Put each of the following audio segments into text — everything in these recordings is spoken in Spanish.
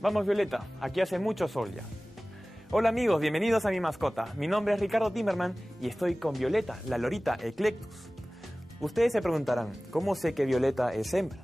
Vamos Violeta, aquí hace mucho sol ya. Hola amigos, bienvenidos a mi mascota. Mi nombre es Ricardo Timmerman y estoy con Violeta, la lorita Eclectus. Ustedes se preguntarán, ¿cómo sé que Violeta es hembra?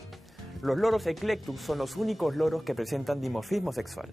Los loros Eclectus son los únicos loros que presentan dimorfismo sexual.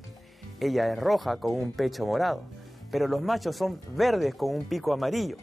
Ella es roja con un pecho morado, pero los machos son verdes con un pico amarillo.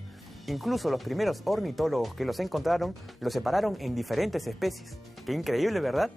Incluso los primeros ornitólogos que los encontraron los separaron en diferentes especies. Qué increíble, ¿verdad?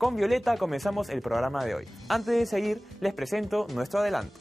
Con Violeta comenzamos el programa de hoy. Antes de seguir, les presento nuestro adelanto.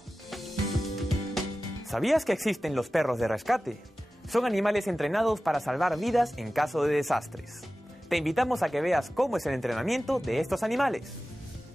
¿Sabías que existen los perros de rescate? Son animales entrenados para salvar vidas en caso de desastres. Te invitamos a que veas cómo es el entrenamiento de estos animales.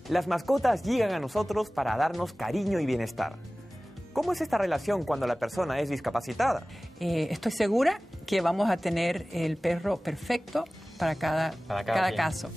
Las mascotas llegan a nosotros para darnos cariño y bienestar. ¿Cómo es esta relación cuando la persona es discapacitada? Eh, estoy segura que vamos a tener el perro perfecto para cada, Para cada cada caso.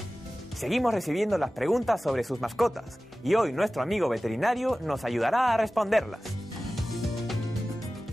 Seguimos recibiendo las preguntas sobre sus mascotas y hoy nuestro amigo veterinario nos ayudará a responderlas.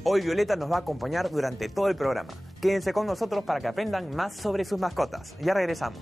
Hoy Violeta nos va a acompañar durante todo el programa. Quédense con nosotros para que aprendan más sobre sus mascotas. Ya regresamos.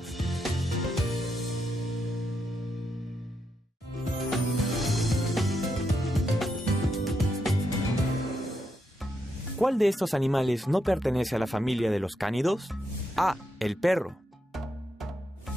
¿Cuál de estos animales no pertenece a la familia de los cánidos? A. El perro.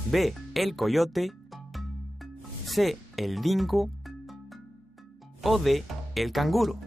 B. El coyote. C. El dingo. O D. El canguro.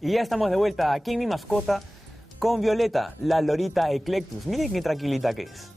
Y ya estamos de vuelta aquí en mi mascota con Violeta, la lorita Eclectus. Miren qué tranquilita que es.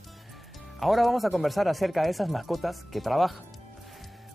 Ahora vamos a conversar acerca de esas mascotas que trabajan.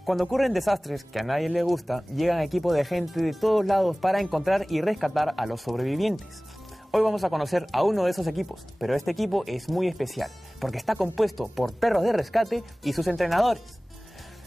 Cuando ocurren desastres que a nadie le gusta, llegan equipos de gente de todos lados para encontrar y rescatar a los sobrevivientes. Hoy vamos a conocer a uno de esos equipos, pero este equipo es muy especial, porque está compuesto por perros de rescate y sus entrenadores.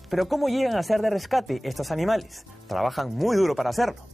Pero ¿cómo llegan a ser de rescate estos animales? Trabajan muy duro para hacerlo.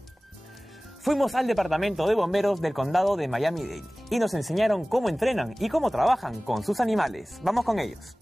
Fuimos al departamento de bomberos del condado de Miami-Dade y nos enseñaron cómo entrenan y cómo trabajan con sus animales. Vamos con ellos.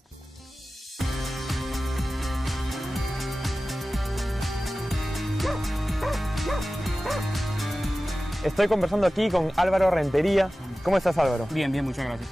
Estoy conversando aquí con Álvaro Rentería. ¿Cómo estás Álvaro? Bien, bien, muchas gracias.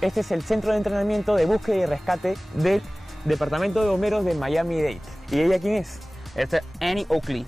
Este es el centro de entrenamiento de búsqueda y rescate del departamento de bomberos de Miami-Dade. ¿Y ella quién es? Este es Annie Oakley.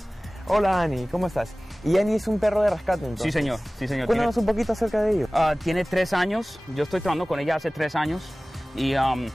Hola Ani, ¿cómo estás? Y Ani es un perro de rescate entonces. Sí, señor. Sí, señor. Cuéntanos Tiene, un poquito acerca de ello. ah, tiene tres años. Yo estoy trabajando con ella hace tres años. Y um,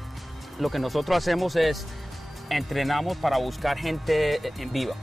lo que nosotros hacemos es entrenamos para buscar gente en viva.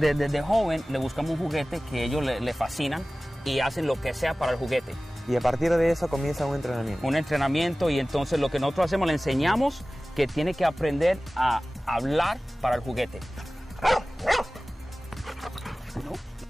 Desde, desde joven le buscamos un juguete que ellos le, le fascinan y hacen lo que sea para el juguete. Y a partir de eso comienza un entrenamiento. Un entrenamiento y entonces lo que nosotros hacemos le enseñamos que tiene que aprender a hablar para el juguete.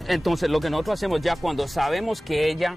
Entonces lo que nosotros hacemos ya cuando sabemos que ella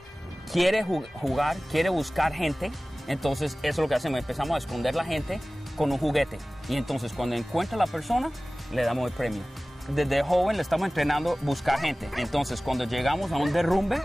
quiere ju- jugar, quiere buscar gente, entonces eso es lo que hacemos, empezamos a esconder la gente con un juguete. Y entonces cuando encuentra a la persona, le damos el premio. Desde joven le estamos entrenando buscar gente. Entonces cuando llegamos a un derrumbe,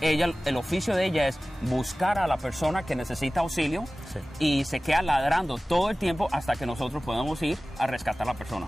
ella, el oficio de ella es buscar a la persona que necesita auxilio Sí. y se queda ladrando todo el tiempo hasta que nosotros podamos ir a rescatar a la persona.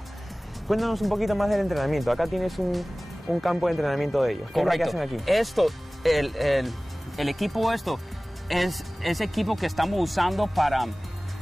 Cuéntanos un poquito más del entrenamiento. Acá tienes un, un campo de entrenamiento de ellos. ¿Qué es lo que hacen aquí? Esto, el, el- el equipo esto, es ese equipo que estamos usando para,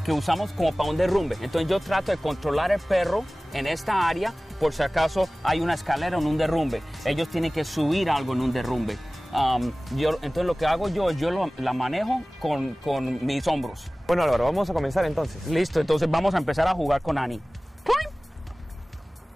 que usamos como para un derrumbe. Entonces yo trato de controlar el perro en esta área por si acaso hay una escalera en un derrumbe. Ellos tienen que subir algo en un derrumbe. Um, yo, entonces lo que hago yo, yo lo- la manejo con, con mis hombros. Bueno Álvaro, vamos a comenzar entonces. Listo, entonces vamos a empezar a jugar con Annie. Climb.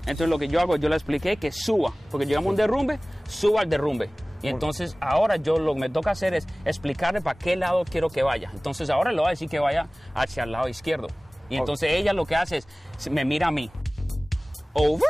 Entonces lo que yo hago, yo le expliqué que suba, porque llegamos a un derrumbe, suba al derrumbe. Y entonces ahora yo lo que me toca hacer es explicarle para qué lado quiero que vaya. Entonces ahora le voy a decir que vaya hacia el lado izquierdo. Y entonces ella lo que hace es, me mira a mí. Over.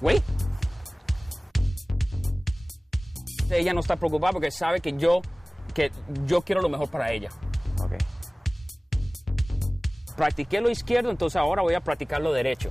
Wait. Ella no está preocupada porque sabe que yo, que yo quiero lo mejor para ella Ok. practiqué lo izquierdo, entonces ahora voy a practicar lo derecho.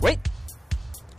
Wait.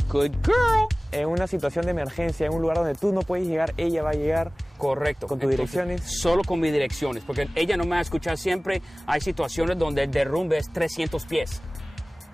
Good girl. En una situación de emergencia, en un lugar donde tú no puedes llegar, ella va a llegar. Correcto. ¿Con tus direcciones? Solo con mis direcciones, porque ella no me va a escuchar siempre. Hay situaciones donde el derrumbe es 300 pies.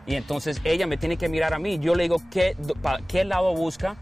Y entonces ella me tiene que mirar a mí. Yo le digo qué, do- pa- qué lado busca.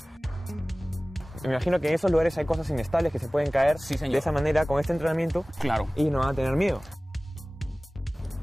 Me imagino que en esos lugares hay cosas inestables que se pueden caer Sí, señor. de esa manera con este entrenamiento Claro. y no van a tener miedo.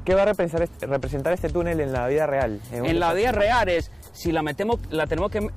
¿Qué va a representar este, este túnel en la vida real? un En la vida real es, si la metemos, la tenemos que,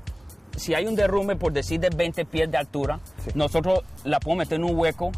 si hay un derrumbe por decir de 20 pies de altura, Sí. nosotros la podemos meter en un hueco,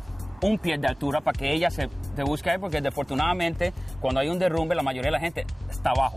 un pie de altura, para que ella se, busque ahí, porque desafortunadamente cuando hay un derrumbe la mayoría de la gente está abajo.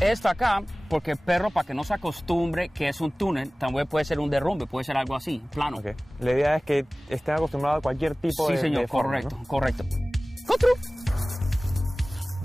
Esto acá, porque el perro, para que no se acostumbre que es un túnel, también puede ser un derrumbe, puede ser algo así, plano. La idea es que esté acostumbrado a cualquier tipo Sí, de señor, de forma, correcto, ¿no? correcto. Go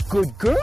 girl.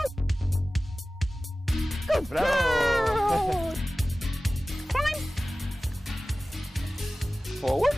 ¡Bravo! Climb. Forward.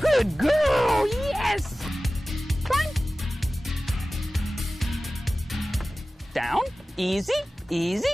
Good girl. Yes. Climb. Down. Easy, easy.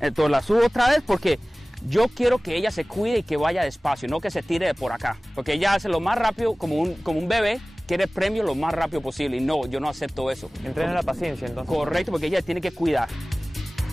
Entonces la subo otra vez porque yo quiero que ella se cuide y que vaya despacio, no que se tire de por acá. Porque ella hace lo más rápido, como un, como un bebé, quiere premio lo más rápido posible. Y no, yo no acepto eso. Entrena la paciencia, entonces. Correcto, porque ella tiene que cuidar.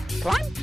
Climb.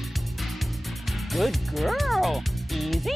Good girl. Easy,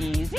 easy.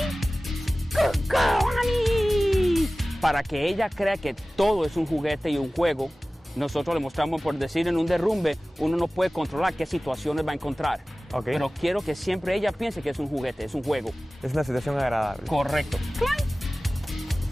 Good girl, honey. Para que ella crea que todo es un juguete y un juego, nosotros le mostramos, por decir, en un derrumbe, uno no puede controlar qué situaciones va a encontrar. Ok. Pero quiero que siempre ella piense que es un juguete, es un juego. Es una situación agradable. Correcto. Climb.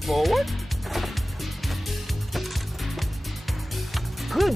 Forward. Good.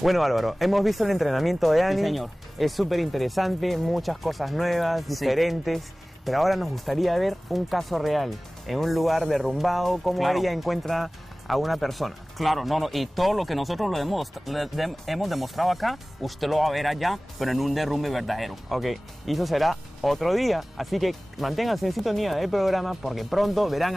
Bueno, Álvaro, hemos visto el entrenamiento de Ani. señor. Es súper interesante, muchas cosas nuevas, Sí. diferentes. Pero ahora nos gustaría ver un caso real, en un lugar derrumbado, cómo Claro. ella encuentra a una persona. Claro, no, no, y todo lo que nosotros le demostra- le dem- hemos demostrado acá, usted lo va a ver allá, pero en un derrumbe verdadero. Ok, y eso será otro día, así que manténganse en sintonía del programa porque pronto verán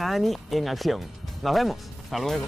a Ani en acción. Nos vemos. Hasta luego.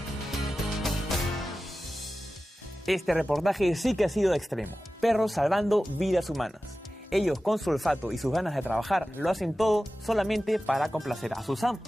Este reportaje sí que ha sido extremo. Perros salvando vidas humanas. Ellos con su olfato y sus ganas de trabajar lo hacen todo solamente para complacer a sus amos.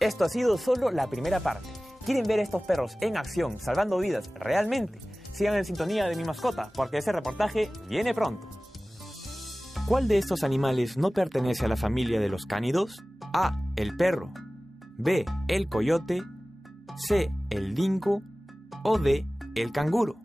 Esto ha sido solo la primera parte. ¿Quieren ver estos perros en acción salvando vidas realmente? Sigan en sintonía de mi mascota porque ese reportaje viene pronto. ¿Cuál de estos animales no pertenece a la familia de los cánidos? A. El perro. B. El coyote. C. El dingo. O D. El canguro.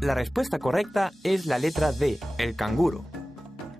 La respuesta correcta es la letra D, el canguro.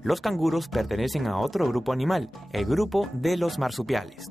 Los canguros pertenecen a otro grupo animal, el grupo de los marsupiales.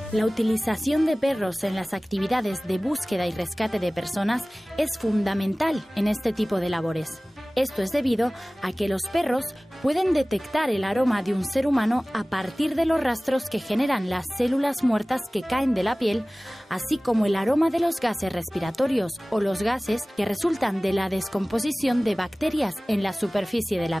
La utilización de perros en las actividades de búsqueda y rescate de personas es fundamental en este tipo de labores. Esto es debido a que los perros pueden detectar el aroma de un ser humano a partir de los rastros que generan las células muertas que caen de la piel, así como el aroma de los gases respiratorios o los gases que resultan de la descomposición de bacterias en la superficie de la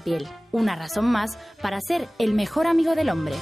piel. Una razón más para ser el mejor amigo del hombre.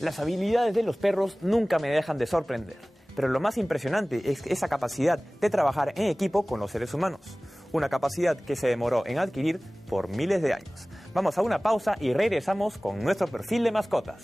Las habilidades de los perros nunca me dejan de sorprender, pero lo más impresionante es esa capacidad de trabajar en equipo con los seres humanos, una capacidad que se demoró en adquirir por miles de años. Vamos a una pausa y regresamos con nuestro perfil de mascotas.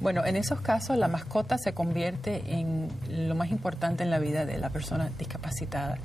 Bueno, en esos casos la mascota se convierte en lo más importante en la vida de la persona discapacitada,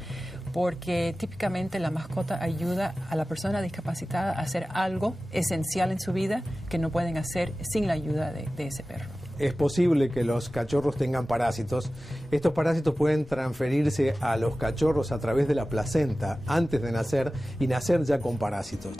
porque típicamente la mascota ayuda a la persona discapacitada a hacer algo esencial en su vida que no pueden hacer sin la ayuda de, de ese perro. Es posible que los cachorros tengan parásitos. Estos parásitos pueden transferirse a los cachorros a través de la placenta antes de nacer y nacer ya con parásitos.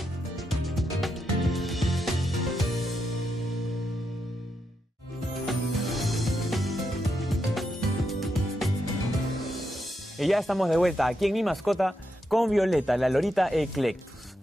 Y ya estamos de vuelta aquí en Mi Mascota con Violeta, la lorita Eclectus.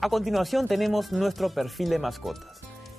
A continuación tenemos nuestro perfil de mascotas.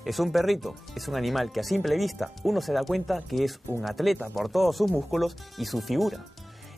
Es un perrito, es un animal que a simple vista uno se da cuenta que es un atleta por todos sus músculos y su figura.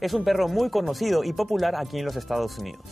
Es un perro muy conocido y popular aquí en los Estados Unidos.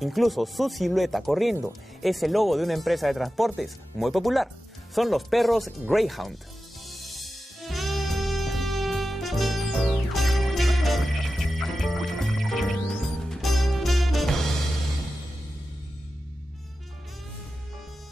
Incluso su silueta corriendo es el logo de una empresa de transportes muy popular. Son los perros Greyhound.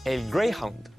El Greyhound.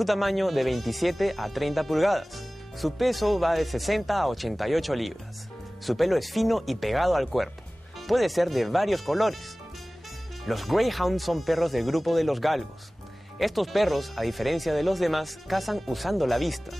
Su tamaño de 27 a 30 pulgadas. Su peso va de 60 a 88 libras. Su pelo es fino y pegado al cuerpo. Puede ser de varios colores. Los Greyhounds son perros del grupo de los galgos. Estos perros, a diferencia de los demás, cazan usando la vista.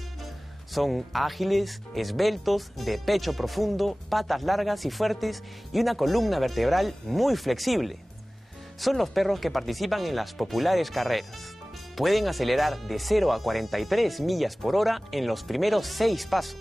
Son ágiles, esbeltos, de pecho profundo, patas largas y fuertes y una columna vertebral muy flexible. Son los perros que participan en las populares carreras. Pueden acelerar de 0 a 43 millas por hora en los primeros 6 pasos,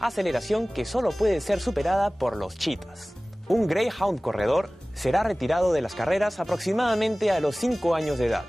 aceleración que solo puede ser superada por los chitas. Un Greyhound corredor será retirado de las carreras aproximadamente a los 5 años de edad.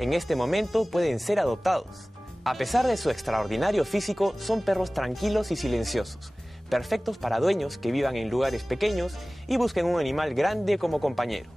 En este momento pueden ser adoptados. A pesar de su extraordinario físico, son perros tranquilos y silenciosos, perfectos para dueños que vivan en lugares pequeños y busquen un animal grande como compañero.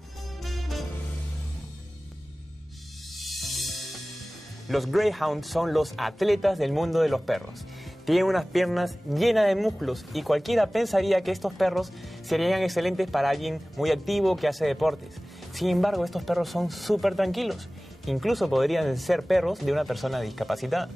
Los Greyhounds son los atletas del mundo de los perros. Tienen unas piernas llenas de músculos y cualquiera pensaría que estos perros serían excelentes para alguien muy activo que hace deportes. Sin embargo, estos perros son súper tranquilos. Incluso podrían ser perros de una persona discapacitada.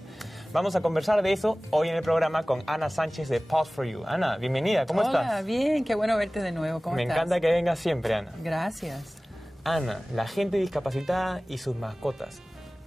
Vamos a conversar de eso hoy en el programa con Ana Sánchez de Pause for You. Ana, bienvenida, ¿cómo Hola, estás? bien, qué bueno verte de nuevo. ¿Cómo Me estás? encanta que vengas siempre, Ana. Gracias. Ana, la gente discapacitada y sus mascotas.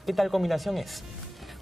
¿Qué tal combinación es?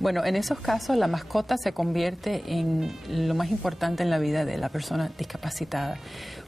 Bueno, en esos casos la mascota se convierte en lo más importante en la vida de la persona discapacitada,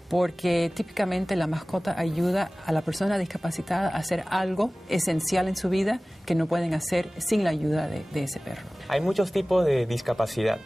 porque típicamente la mascota ayuda a la persona discapacitada a hacer algo esencial en su vida que no pueden hacer sin la ayuda de, de ese perro. Hay muchos tipos de discapacidad.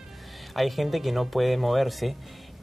Hay gente que no puede moverse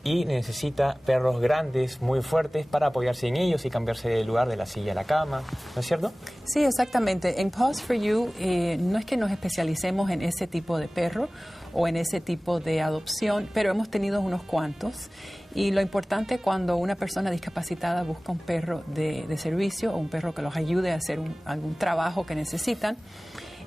y necesita perros grandes, muy fuertes, para apoyarse en ellos y cambiarse de lugar de la silla a la cama, ¿no es cierto? Sí, exactamente. En Pause for You eh, no es que nos especialicemos en ese tipo de perro o en ese tipo de adopción, pero hemos tenido unos cuantos. Y lo importante cuando una persona discapacitada busca un perro de, de servicio o un perro que los ayude a hacer un- algún trabajo que necesitan,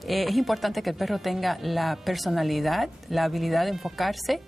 eh, es importante que el perro tenga la personalidad, la habilidad de enfocarse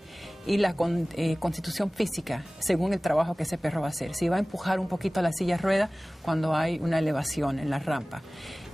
y la eh, constitución física según el trabajo que ese perro va a hacer. Si va a empujar un poquito la silla rueda cuando hay una elevación en la rampa.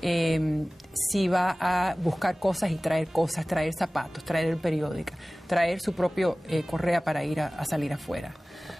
Eh, si va a buscar cosas y traer cosas, traer zapatos, traer el periódico, traer su propio eh, correa para ir a salir afuera.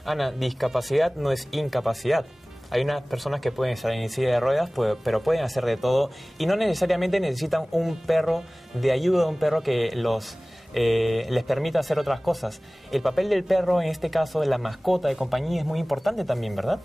Ana, discapacidad no es incapacidad. Hay unas personas que pueden estar en silla de ruedas, pues, pero pueden hacer de todo y no necesariamente necesitan un perro de ayuda, un perro que los eh, les permita hacer otras cosas. El papel del perro, en este caso, de la mascota de compañía, es muy importante también, ¿verdad?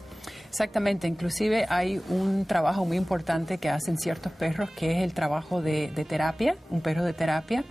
Exactamente, inclusive hay un trabajo muy importante que hacen ciertos perros, que es el trabajo de, terapia, un perro de terapia,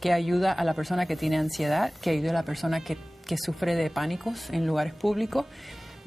que ayuda a la persona que tiene ansiedad, que ayuda a la persona que, que sufre de pánicos en lugares públicos.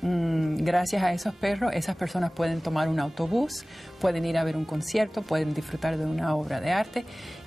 Mm, gracias a esos perros, esas personas pueden tomar un autobús, pueden ir a ver un concierto, pueden disfrutar de una obra de arte,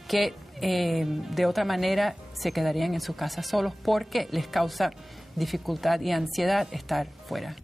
que eh, de otra manera se quedarían en su casa solos porque les causa dificultad y ansiedad estar fuera.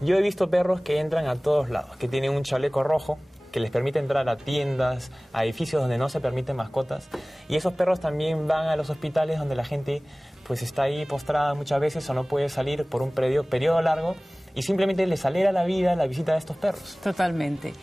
Yo he visto perros que entran a todos lados, que tienen un chaleco rojo que les permite entrar a tiendas, a edificios donde no se permiten mascotas. Y esos perros también van a los hospitales donde la gente pues está ahí postrada muchas veces o no puede salir por un periodo, largo y simplemente les alegra la vida la visita de estos perros. Totalmente.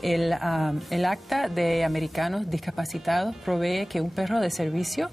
El, ah, el acta de americanos discapacitados provee que un perro de servicio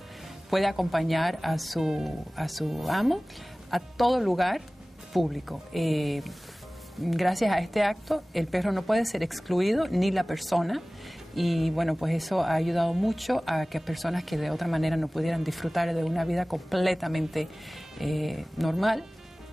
puede acompañar a su, a su amo a todo lugar público. Eh, gracias a este acto, el perro no puede ser excluido ni la persona. Y bueno, pues eso ha ayudado mucho a que personas que de otra manera no pudieran disfrutar de una vida completamente eh, normal,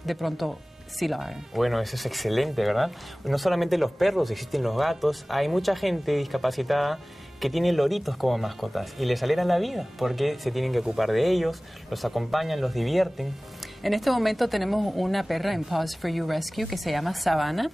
de pronto sí lo hagan. Bueno, eso es excelente, ¿verdad? No solamente los perros, existen los gatos. Hay mucha gente discapacitada que tiene loritos como mascotas y les alegran la vida porque se tienen que ocupar de ellos, los acompañan, los divierten. En este momento tenemos una perra en Pause for You Rescue que se llama Savannah,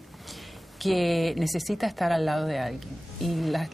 que necesita estar al lado de alguien. Y la-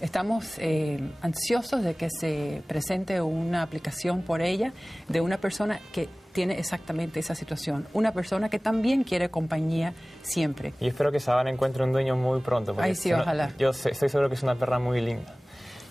estamos eh, ansiosos de que se presente una aplicación por ella de una persona que tiene exactamente esa situación. Una persona que también quiere compañía siempre. Y espero que Sabana encuentre un dueño muy pronto. Ay, sí, ojalá. Yo sé- estoy seguro que es una perra muy linda.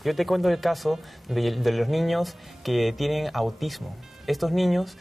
Yo te cuento el caso de, de los niños que tienen autismo. Estos niños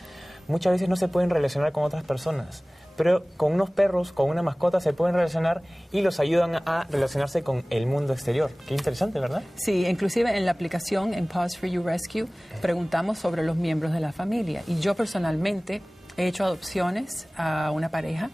muchas veces no se pueden relacionar con otras personas. Pero con unos perros, con una mascota, se pueden relacionar y los ayudan a relacionarse con el mundo exterior. Qué interesante, ¿verdad? Sí, inclusive en la aplicación en Pause for You Rescue preguntamos sobre los miembros de la familia. Y yo personalmente he hecho adopciones a una pareja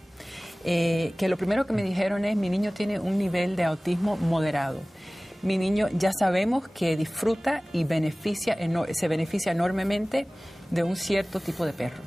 eh, que lo primero que me dijeron es mi niño tiene un nivel de autismo moderado. Mi niño ya sabemos que disfruta y beneficia, se beneficia enormemente de un cierto tipo de perro.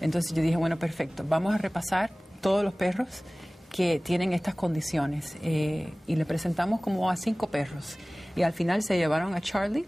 Entonces yo dije, bueno, perfecto, vamos a repasar todos los perros que tienen estas condiciones. Eh, y le presentamos como a cinco perros. Y al final se llevaron a Charlie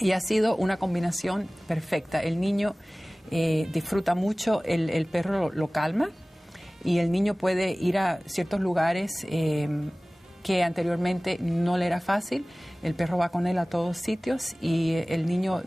y ha sido una combinación perfecta. El niño eh, disfruta mucho, el, perro lo, calma y el niño puede ir a ciertos lugares eh, que anteriormente no le era fácil. El perro va con él a todos sitios y el niño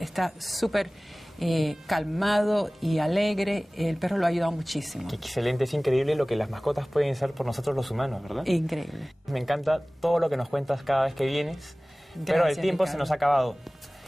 está súper eh, calmado y alegre. El perro lo ha ayudado muchísimo. excelente, es increíble lo que las mascotas pueden ser por nosotros los humanos, ¿verdad? Increíble. Me encanta todo lo que nos cuentas cada vez que vienes, pero el tiempo se nos ha acabado.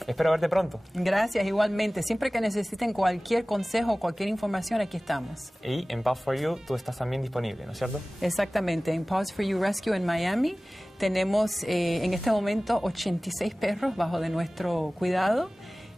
Espero verte pronto. Gracias, igualmente. Siempre que necesiten cualquier consejo o cualquier información, aquí estamos. Y en Pause for You tú estás también disponible, ¿no es cierto? Exactamente. En Pause for You Rescue en Miami tenemos eh, en este momento 86 perros bajo de nuestro cuidado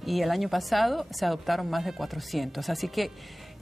y el año pasado se adoptaron más de 400. Así que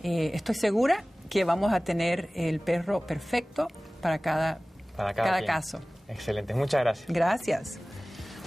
eh, estoy segura que vamos a tener el perro perfecto para cada, para cada, caso. Excelente, muchas gracias. Gracias.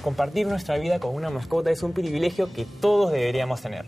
Compartir nuestra vida con una mascota es un privilegio que todos deberíamos tener.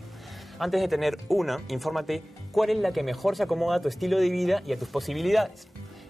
Antes de tener una, infórmate cuál es la que mejor se acomoda a tu estilo de vida y a tus posibilidades.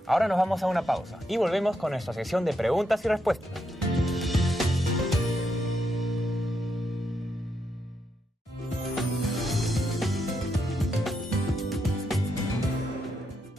Ahora nos vamos a una pausa y volvemos con nuestra sesión de preguntas y respuestas.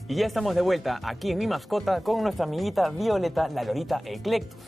Y ya estamos de vuelta aquí en Mi Mascota con nuestra amiguita Violeta, la lorita Eclectus.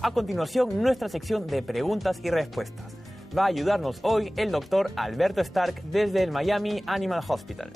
A continuación, nuestra sección de preguntas y respuestas. Va a ayudarnos hoy el doctor Alberto Stark desde el Miami Animal Hospital.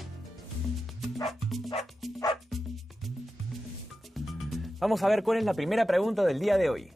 Vamos a ver cuál es la primera pregunta del día de hoy.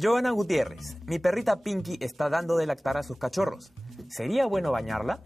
Joana Gutiérrez, mi perrita Pinky está dando de lactar a sus cachorros. ¿Sería bueno bañarla?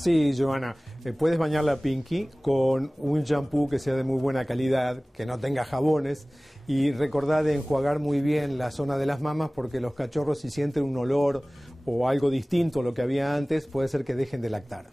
Sí, Joana. Eh, puedes bañar la Pinky con un shampoo que sea de muy buena calidad, que no tenga jabones y recordad de enjuagar muy bien la zona de las mamas porque los cachorros si sienten un olor o algo distinto a lo que había antes puede ser que dejen de lactar.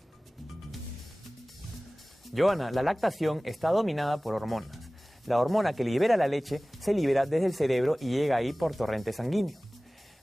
Joana, la lactación está dominada por hormonas. La hormona que libera la leche se libera desde el cerebro y llega ahí por torrente sanguíneo.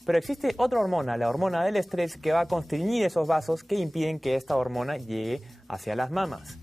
Pero existe otra hormona, la hormona del estrés, que va a constreñir esos vasos que impiden que esta hormona llegue hacia las mamas.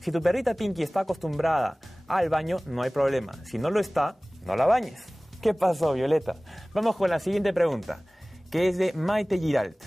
Si tu perrita Pinky está acostumbrada al baño, no hay problema. Si no lo está, no la bañes. ¿Qué pasó, Violeta? Vamos con la siguiente pregunta, que es de Maite Giralt.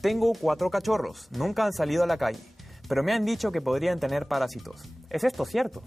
Tengo cuatro cachorros, nunca han salido a la calle, pero me han dicho que podrían tener parásitos. ¿Es esto cierto?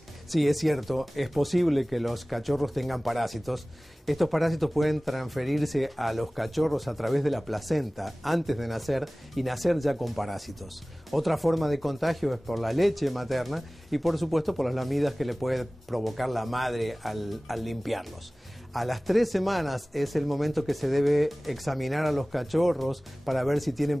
Sí, es cierto, es posible que los cachorros tengan parásitos. Estos parásitos pueden transferirse a los cachorros a través de la placenta antes de nacer y nacer ya con parásitos. Otra forma de contagio es por la leche materna y por supuesto por las lamidas que le puede provocar la madre al, limpiarlos. A las tres semanas es el momento que se debe examinar a los cachorros para ver si tienen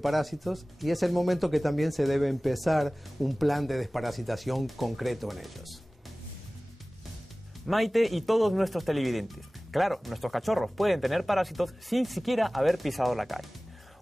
parásitos y es el momento que también se debe empezar un plan de desparasitación concreto en ellos. Maite y todos nuestros televidentes. Claro, nuestros cachorros pueden tener parásitos sin siquiera haber pisado la calle.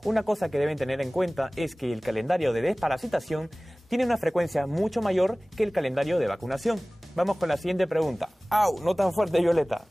Una cosa que deben tener en cuenta es que el calendario de desparasitación tiene una frecuencia mucho mayor que el calendario de vacunación. Vamos con la siguiente pregunta. ¡Au! No tan fuerte, Violeta.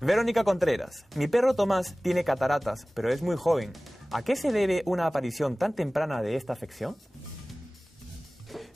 Verónica Contreras. Mi perro Tomás tiene cataratas, pero es muy joven. ¿A qué se debe una aparición tan temprana de esta afección?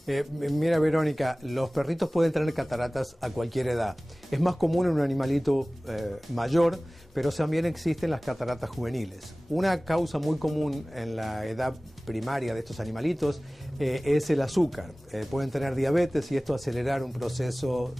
Eh, mira, Verónica, los perritos pueden tener cataratas a cualquier edad. Es más común en un animalito eh, mayor, pero también existen las cataratas juveniles. Una causa muy común en la edad primaria de estos animalitos eh, es el azúcar. pueden tener diabetes y esto acelerar un proceso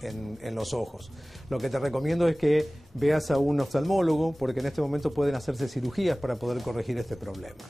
en los ojos. Lo que te recomiendo es que veas a un oftalmólogo porque en este momento pueden hacerse cirugías para poder corregir este problema.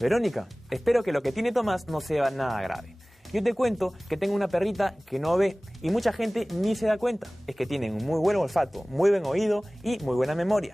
Verónica, espero que lo que tiene Tomás no sea nada grave. Yo te cuento que tengo una perrita que no ve y mucha gente ni se da cuenta. Es que tienen un muy buen olfato, muy buen oído y muy buena memoria.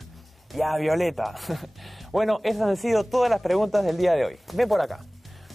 Ya, Violeta. bueno, esas han sido todas las preguntas del día de hoy. Ven por acá.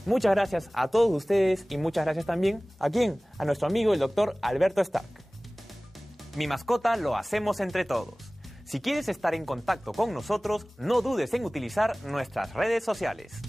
Muchas gracias a todos ustedes y muchas gracias también a quién? A nuestro amigo el doctor Alberto Stark. Mi mascota lo hacemos entre todos. Si quieres estar en contacto con nosotros, no dudes en utilizar nuestras redes sociales.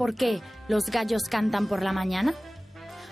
Por qué los gallos cantan por la mañana?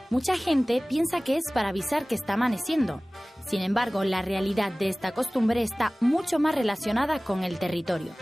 Mucha gente piensa que es para avisar que está amaneciendo. Sin embargo, la realidad de esta costumbre está mucho más relacionada con el territorio.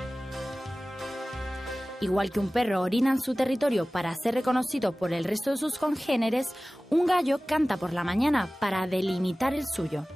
Igual que un perro orina en su territorio para ser reconocido por el resto de sus congéneres, un gallo canta por la mañana para delimitar el suyo.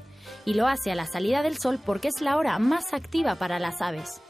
Y lo hace a la salida del sol porque es la hora más activa para las aves.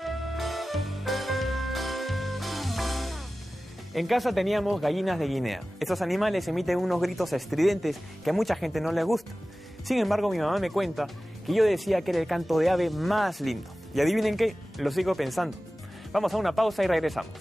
En casa teníamos gallinas de Guinea. Esos animales emiten unos gritos estridentes que a mucha gente no les gusta. Sin embargo, mi mamá me cuenta que yo decía que era el canto de ave más lindo. Y adivinen qué, lo sigo pensando. Vamos a una pausa y regresamos.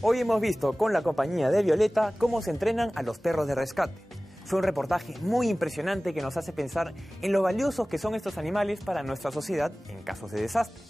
Hoy hemos visto con la compañía de Violeta cómo se entrenan a los perros de rescate. Fue un reportaje muy impresionante que nos hace pensar en lo valiosos que son estos animales para nuestra sociedad en casos de desastre.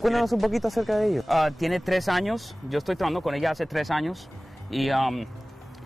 Cuéntanos un poquito acerca de ellos. Ah, tiene tres años, yo estoy trabajando con ella hace tres años y um,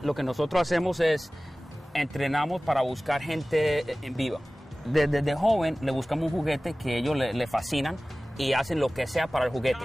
lo que nosotros hacemos es entrenamos para buscar gente en viva. Desde, desde joven le buscamos un juguete que ellos le, le fascinan y hacen lo que sea para el juguete.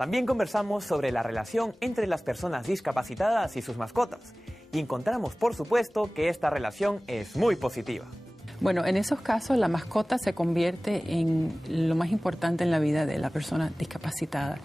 También conversamos sobre la relación entre las personas discapacitadas y sus mascotas. Y encontramos, por supuesto, que esta relación es muy positiva. Bueno, en esos casos la mascota se convierte en lo más importante en la vida de la persona discapacitada,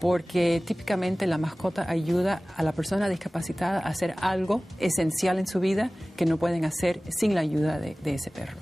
porque típicamente la mascota ayuda a la persona discapacitada a hacer algo esencial en su vida que no pueden hacer sin la ayuda de, de ese perro.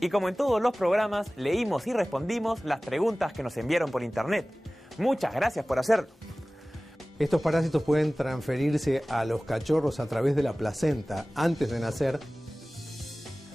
Y como en todos los programas, leímos y respondimos las preguntas que nos enviaron por internet. Muchas gracias por hacerlo. Estos parásitos pueden transferirse a los cachorros a través de la placenta antes de nacer.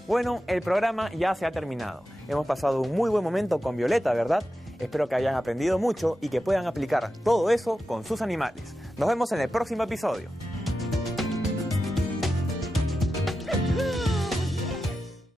Bueno, el programa ya se ha terminado. Hemos pasado un muy buen momento con Violeta, ¿verdad? Espero que hayan aprendido mucho y que puedan aplicar todo eso con sus animales. Nos vemos en el próximo episodio.